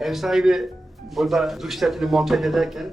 Ev sahibi burada dış setini montaj ederken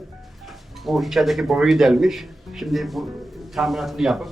bu içerideki boruyu delmiş. Şimdi bu tamiratını yapıp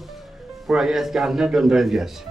burayı eski haline döndüreceğiz.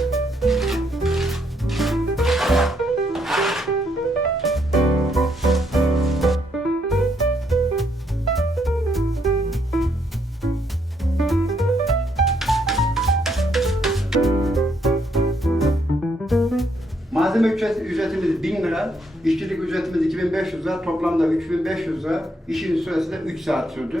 Ücret, ücretimiz 1000 lira, işçilik ücretimiz 2500 lira, toplamda 3500 lira, işin süresi de 3 saat sürdü.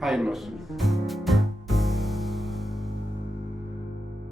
Hayırlı olsun.